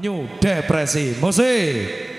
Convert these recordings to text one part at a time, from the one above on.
New Depresi. Musik.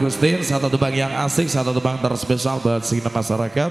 Agustin. Satu tebang yang asik, satu tebang terspesial buat sini masyarakat.